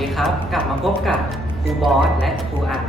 ดีครับ กลับมาพบกับครูบอสและครูอัน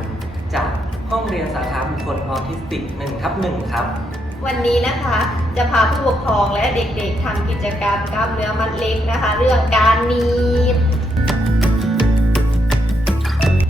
จากห้องเรียนสาขาบุคคลออทิสติก1ทับ1ครับ วันนี้นะคะจะพาผู้ปกครองและเด็กๆทำกิจกรรมกล้ามเนื้อมัดเล็กนะคะ เรื่องการหนีบ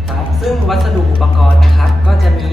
ครับซึ่งวัสดุอุปกรณ์นะครับ ก็จะมี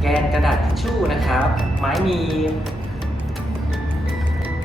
แกนกระดาษทิชชู่นะครับ ไม้มี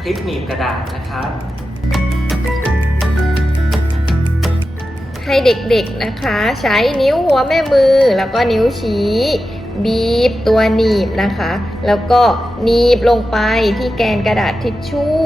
คลิปหนีบกระดาษนะครับ ให้เด็กๆนะคะ ใช้นิ้วหัวแม่มือ แล้วก็นิ้วชี้บีบตัวหนีบนะคะ แล้วก็หนีบลงไปที่แกนกระดาษทิชชู่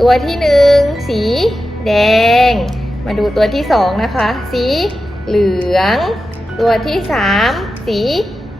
ตัวที่หนึ่งสีแดง มาดูตัวที่สองนะคะ สีเหลือง ตัวที่สามสี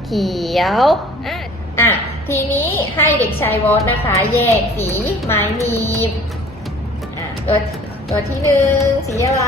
เขียวอะอะทีนี้ให้เด็กชายวอสนะคะ แยกสีไม้หนีบอะตัวตัวที่หนึ่งสีอะไร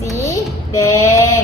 สีแดง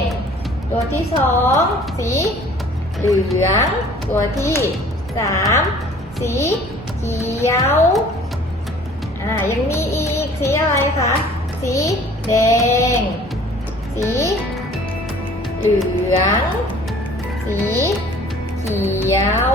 ตัวที่สองสีเหลือง ตัวที่สามสีเขียว อ่า ยังมีอีกสีอะไรคะ สีแดง สีเหลือง สีเขียว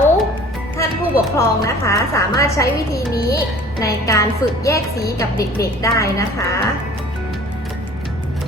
ท่านผู้ปกครองนะคะ สามารถใช้วิธีนี้ในการฝึกแยกสีกับเด็กๆได้นะคะ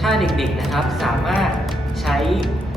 ถ้าเด็กๆนะครับสามารถใช้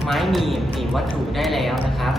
ไม้หนีบหนีบวัตถุได้แล้วนะครับ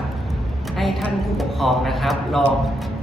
ให้ท่านผู้ปกครองนะครับ ลอง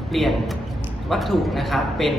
เปลี่ยนวัตถุนะครับเป็น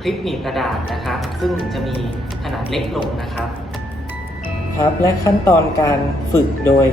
คลิปหนีบกระดาษนะครับ ซึ่งจะมีขนาดเล็กลงนะครับครับและขั้นตอนการฝึกโดย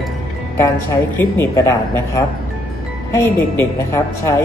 การใช้คลิปหนีบกระดาษนะครับ ให้เด็กๆนะครับใช้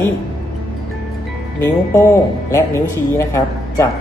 นิ้วโป้งและนิ้วชี้นะครับ จับ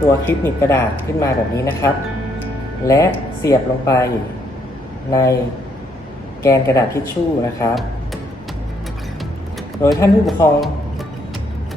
ตัวคลิปหนีบกระดาษขึ้นมาแบบนี้นะครับ และเสียบลงไปในแกนกระดาษทิชชู่นะครับ โดยท่านผู้ปกครอง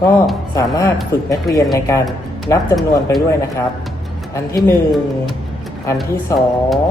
ก็สามารถฝึกนักเรียนในการนับจำนวนไปด้วยนะครับ อันที่หนึ่งอันที่สอง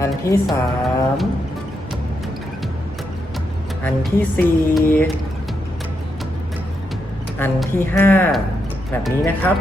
อันที่สามอันที่สี่อันที่ห้าแบบนี้นะครับ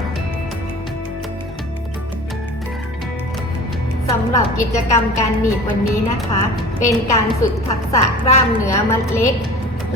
ำหรับกิจกรรมการหนีบวันนี้นะคะ เป็นการฝึกทักษะกล้ามเนื้อมัดเล็ก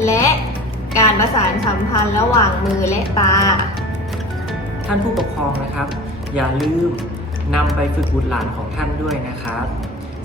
และการประสานสัมพันธ์ระหว่างมือและตา ท่านผู้ปกครองนะครับ อย่าลืมนำไปฝึกบุตรหลานของท่านด้วยนะครับ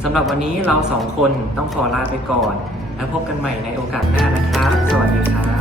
สำหรับวันนี้เราสองคนต้องขอลาไปก่อน แล้วพบกันใหม่ในโอกาสหน้านะคะสวัสดีครับ